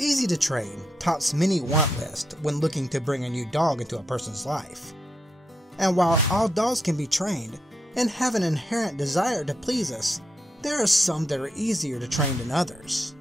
Easy to train tops many want lists when looking to bring a new dog into a person's life. And while all dogs can be trained and have an inherent desire to please us, there are some that are easier to train than others.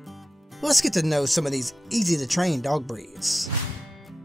Let's get to know some of these easy to train dog breeds.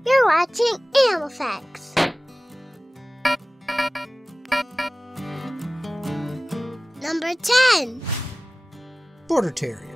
You're watching Animal Facts. Number 10 Border Terrier.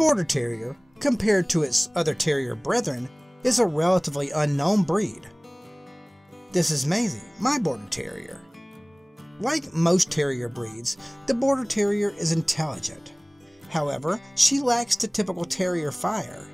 Border Terrier, compared to its other terrier brethren, is a relatively unknown breed. This is Maisie, my Border Terrier. Like most terrier breeds, the Border Terrier is intelligent. However, she lacks the typical terrier fire.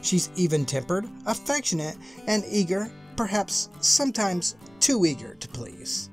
She's even tempered, affectionate, and eager, perhaps sometimes too eager to please.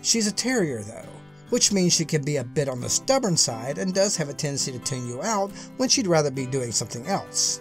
She's a terrier though, which means she can be a bit on the stubborn side and does have a tendency to tune you out when she'd rather be doing something else.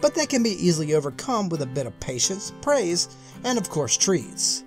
But that can be easily overcome with a bit of patience, praise, and of course treats.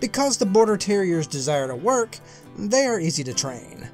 Because the Border Terriers desire to work, they are easy to train.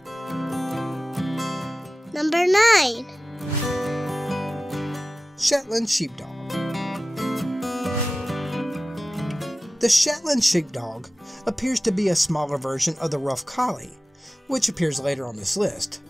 Number 9 Shetland Sheepdog. The Shetland Sheepdog appears to be a smaller version of the Rough Collie, which appears later on this list.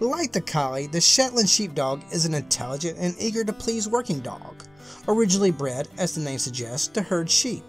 Like the Collie, the Shetland Sheepdog is an intelligent and eager to please working dog, originally bred, as the name suggests, to herd sheep.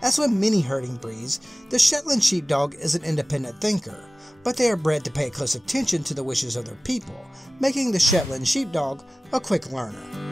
As with many herding breeds, the Shetland Sheepdog is an independent thinker, but they are bred to pay close attention to the wishes of their people, making the Shetland Sheepdog a quick learner.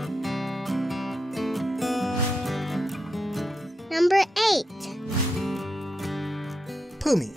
Pumi.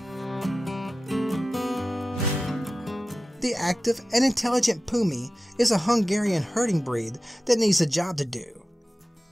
The active and intelligent Pumi is a Hungarian herding breed that needs a job to do,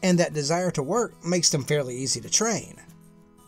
and that desire to work makes them fairly easy to train.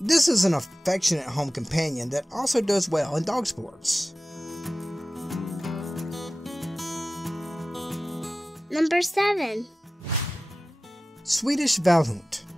This is an affectionate home companion that also does well in dog sports. Number 7 Swedish Vallhund.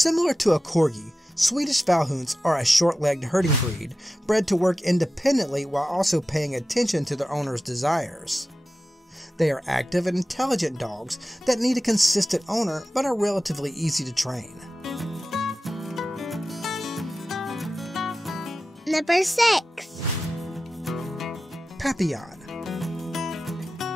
Similar to a Corgi, Swedish Vallhunds are a short-legged herding breed, bred to work independently while also paying attention to their owner's desires. They are active and intelligent dogs that need a consistent owner but are relatively easy to train. Number 6 Papillon.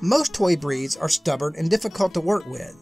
Most toy breeds are stubborn and difficult to work with,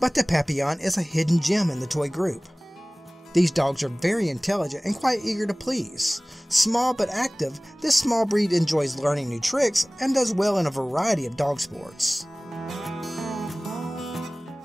but the Papillon is a hidden gem in the toy group. These dogs are very intelligent and quite eager to please. Small but active, this small breed enjoys learning new tricks and does well in a variety of dog sports.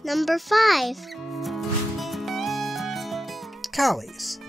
Number 5 Collies.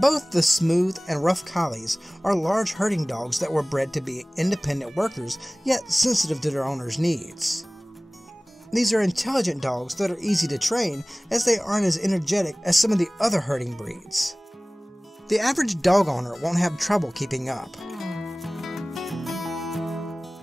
Both the smooth and rough collies are large herding dogs that were bred to be independent workers yet sensitive to their owner's needs. These are intelligent dogs that are easy to train as they aren't as energetic as some of the other herding breeds. The average dog owner won't have trouble keeping up.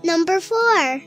Number 4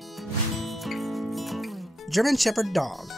German Shepherd Dog.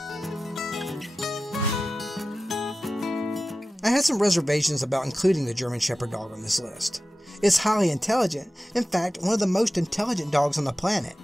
I had some reservations about including the German Shepherd dog on this list. It's highly intelligent, in fact, one of the most intelligent dogs on the planet.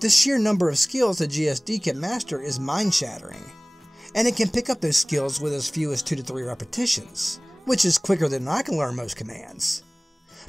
The sheer number of skills the GSD can master is mind shattering, and it can pick up those skills with as few as 2 to 3 repetitions, which is quicker than I can learn most commands.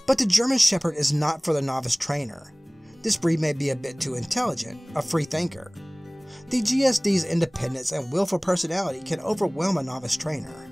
But the German Shepherd is not for the novice trainer. This breed may be a bit too intelligent, a free thinker. The GSD's independence and willful personality can overwhelm a novice trainer.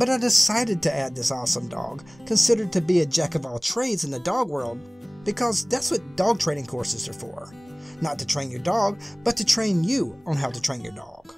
But I decided to add this awesome dog, considered to be a jack of all trades in the dog world, because that's what dog training courses are for. Not to train your dog, but to train you on how to train your dog.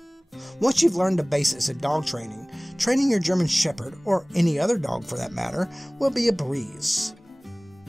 Once you've learned the basics of dog training, training your German Shepherd, or any other dog for that matter, will be a breeze.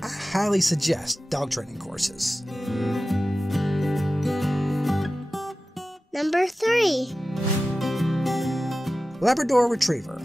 I highly suggest dog training courses. Number 3 Labrador Retriever.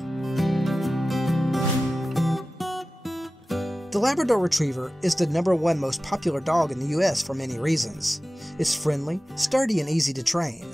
The Labrador Retriever is the number one most popular dog in the US for many reasons. It's friendly, sturdy, and easy to train.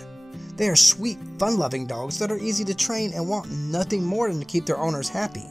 They are sweet, fun loving dogs that are easy to train and want nothing more than to keep their owners happy.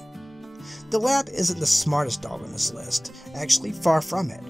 The Lab isn't the smartest dog on this list, actually, far from it.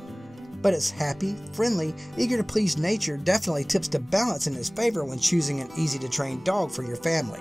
But its happy, friendly, eager to please nature definitely tips the balance in its favor when choosing an easy to train dog for your family.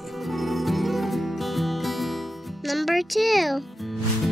Number 2.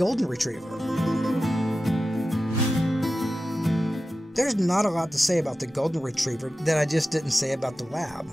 Golden Retriever. There's not a lot to say about the Golden Retriever that I just didn't say about the Lab.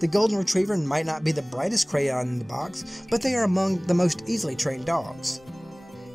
The Golden Retriever might not be the brightest crayon in the box, but they are among the most easily trained dogs.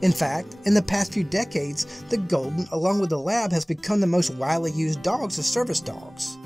In fact, in the past few decades, the Golden, along with the Lab, has become the most widely used dogs as service dogs.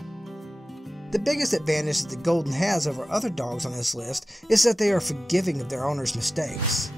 The biggest advantage that the Golden has over other dogs on this list is that they are forgiving of their owner's mistakes.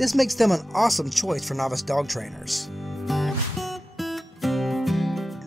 This makes them an awesome choice for novice dog trainers.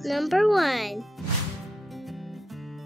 Number 1.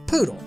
Poodle.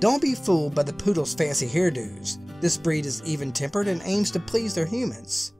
Don't be fooled by the poodle's fancy hairdos. This breed is even tempered and aims to please their humans.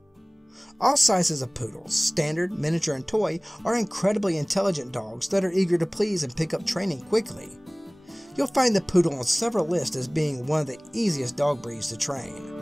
All sizes of poodles, standard, miniature, and toy, are incredibly intelligent dogs that are eager to please and pick up training quickly. You'll find the poodle on several lists as being one of the easiest dog breeds to train.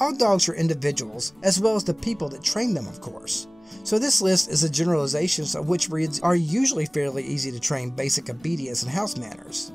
All dogs are individuals, as well as the people that train them, of course. So this list is a generalization of which breeds are usually fairly easy to train basic obedience and house manners.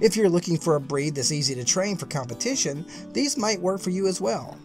If you're looking for a breed that's easy to train for competition, these might work for you as well.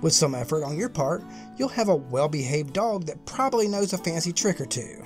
With some effort on your part, you'll have a well-behaved dog that probably knows a fancy trick or two.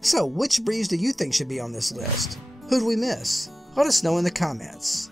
So, which breeds do you think should be on this list? Who'd we miss? Let us know in the comments.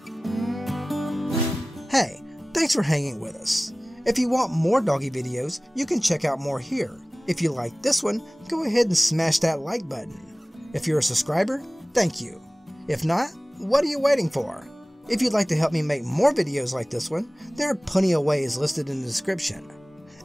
Hey, thanks for hanging with us. If you want more doggy videos, you can check out more here. If you like this one, go ahead and smash that like button. If you're a subscriber, thank you. If not, what are you waiting for? If you'd like to help me make more videos like this one, there are plenty of ways listed in the description.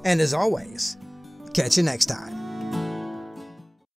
And as always, catch you next time.